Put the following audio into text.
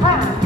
快